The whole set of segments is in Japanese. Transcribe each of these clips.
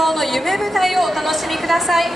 想の夢舞台をお楽しみください。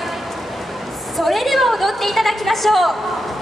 それでは踊っていただきましょう。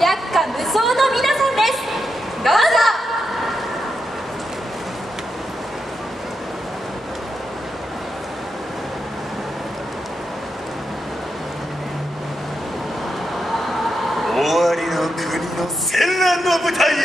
百花無双の皆さんです。どうぞ。終わりの国の戦乱の舞台へ。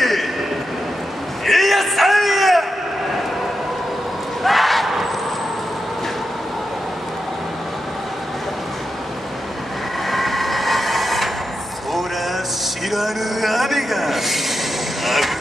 空知らぬ雨が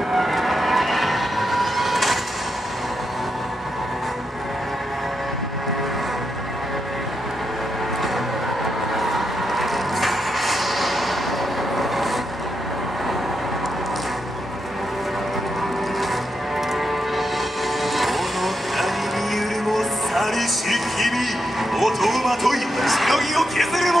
りし君音をまといしのぎを削るも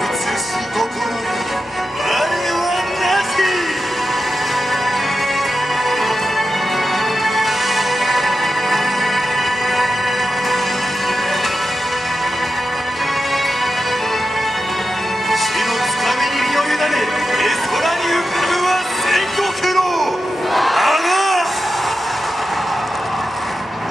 美しい心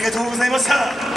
ありがとうございました。